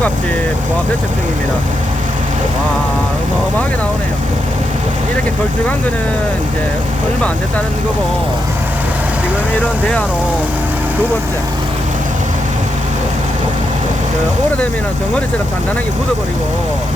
와 배척 뭐 중입니다. 와 어마어마하게 나오네요. 이렇게 걸쭉한 거는 이제 얼마 안 됐다는 거고 지금 이런 대화로 두 번째. 그 오래되면 덩어리처럼 단단하게 굳어버리고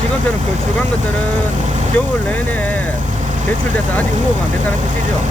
지금처럼 걸쭉한 것들은 겨울 내내 배출돼서 아직 우호가 안 됐다는 뜻이죠.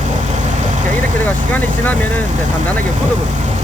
이렇게 내가 시간이 지나면은 이제 단단하게 굳어버립니다